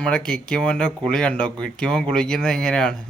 നമ്മുടെ കിക്കിമോന്റെ കുളി കണ്ടോ? കിക്കിമോൻ കുളിക്കുന്നത് എങ്ങനെയാണ്?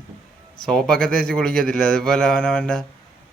സോപ്പൊക്കെ തേച്ച് കുളിക്കത്തില്ല? അതുപോലെ അവനവന്റെ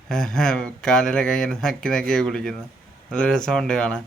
കാലിലൊക്കെ ഇങ്ങനെ നക്കി നക്കിയാണ് കുളിക്കുന്നത്. നല്ല രസമുണ്ട് കാണാൻ.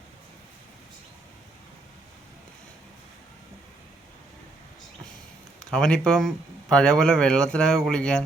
അവനിപ്പം പഴയ പോലെ വെള്ളത്തിലൊക്കെ കുളിക്കാൻ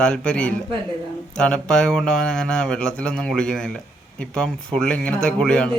താല്പര്യമില്ല. തണുപ്പായതുകൊണ്ട് തണുപ്പ് തണുപ്പായത് കൊണ്ട് അവൻ അങ്ങനെ വെള്ളത്തിലൊന്നും കുളിക്കുന്നില്ല. ഇപ്പം ഫുള്ള് ഇങ്ങനത്തെ കുളിയാണ്.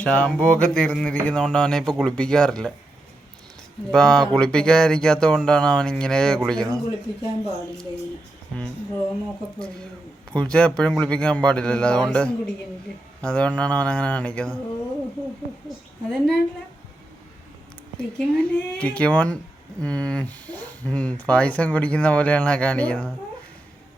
ഷാമ്പൂ ഒക്കെ തീർന്നിരിക്കുന്നതുകൊണ്ട് അവനെ ഇപ്പം കുളിപ്പിക്കാറില്ല. ഇപ്പൊ കുളിപ്പിക്കാതിരിക്കാത്ത കൊണ്ടാണ് അവൻ ഇങ്ങനെ കുളിക്കുന്നത്. കുളിപ്പിക്കാൻ പാടില്ല ഇതിന് ഉം. രോമമൊക്കെ പൊഴിഞ്ഞു പോകും. പൂച്ച എപ്പോഴും കുളിപ്പിക്കാൻ പാടില്ലല്ലോ അതുകൊണ്ട് കുടിക്കുന്നില്ലേ. അതുകൊണ്ടാണ് അവൻ അങ്ങനെ കാണിക്കുന്നത്. ഓ ഹോ, ഹോ, ഹോ. അതെന്നാണല്ല? ഇരിക്കുമോനെ കിക്കിമോൻ ഉം, ഉം, പായസം കുടിക്കുന്ന പോലെയാണ് ആ കാണിക്കുന്നത്.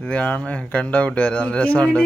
ഇത് കാണ കണ്ട കൂട്ടുകാരെ നല്ല രസമുണ്ട്.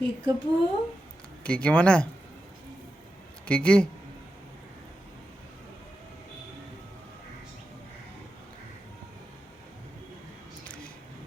കിക്കപ്പൂ കിക്കിമോനെ. കിക്കി.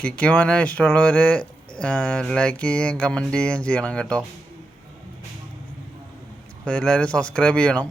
കിക്കിമോനെ ഇഷ്ടമുള്ളവർ ലൈക്ക് ചെയ്യുകയും കമന്റ് ചെയ്യുകയും ചെയ്യണം കേട്ടോ. അപ്പോൾ എല്ലാവരും സബ്സ്ക്രൈബ് ചെയ്യണം.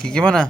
കിക്കിമോനെ